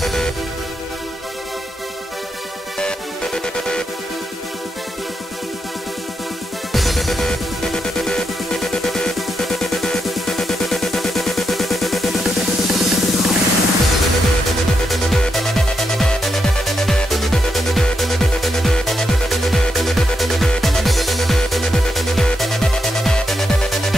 you